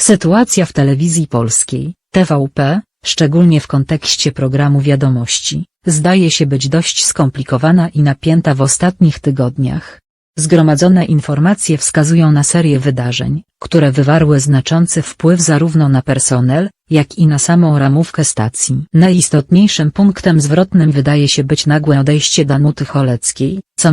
Sytuacja w telewizji polskiej, TVP, szczególnie w kontekście programu Wiadomości, zdaje się być dość skomplikowana i napięta w ostatnich tygodniach. Zgromadzone informacje wskazują na serię wydarzeń, które wywarły znaczący wpływ zarówno na personel, jak i na samą ramówkę stacji. Najistotniejszym punktem zwrotnym wydaje się być nagłe odejście Danuty Choleckiej, co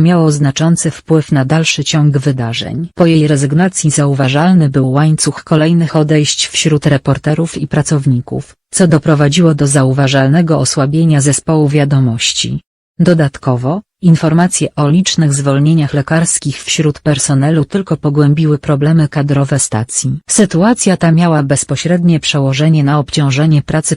miało znaczący wpływ na dalszy ciąg wydarzeń. Po jej rezygnacji zauważalny był łańcuch kolejnych odejść wśród reporterów i pracowników, co doprowadziło do zauważalnego osłabienia zespołu wiadomości. Dodatkowo, informacje o licznych zwolnieniach lekarskich wśród personelu tylko pogłębiły problemy kadrowe stacji. Sytuacja ta miała bezpośrednie przełożenie na obciążenie pracy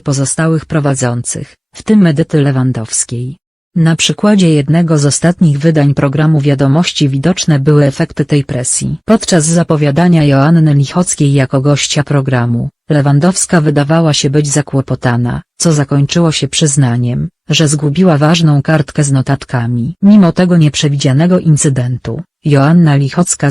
pozostałych prowadzących, w tym Edyty Lewandowskiej. Na przykładzie jednego z ostatnich wydań programu Wiadomości widoczne były efekty tej presji. Podczas zapowiadania Joanny Lichockiej jako gościa programu, Lewandowska wydawała się być zakłopotana, co zakończyło się przyznaniem, że zgubiła ważną kartkę z notatkami. Mimo tego nieprzewidzianego incydentu, Joanna Lichocka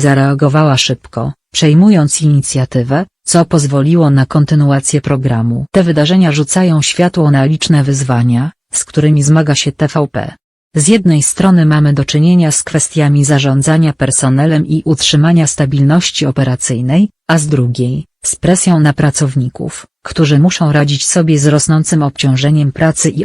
zareagowała szybko, przejmując inicjatywę, co pozwoliło na kontynuację programu. Te wydarzenia rzucają światło na liczne wyzwania, z którymi zmaga się TVP. Z jednej strony mamy do czynienia z kwestiami zarządzania personelem i utrzymania stabilności operacyjnej, a z drugiej, z presją na pracowników, którzy muszą radzić sobie z rosnącym obciążeniem pracy i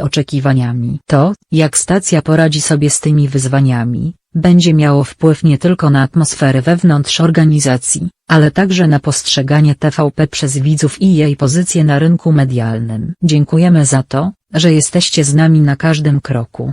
oczekiwaniami. To, jak stacja poradzi sobie z tymi wyzwaniami, będzie miało wpływ nie tylko na atmosferę wewnątrz organizacji, ale także na postrzeganie TVP przez widzów i jej pozycję na rynku medialnym. Dziękujemy za to, że jesteście z nami na każdym kroku.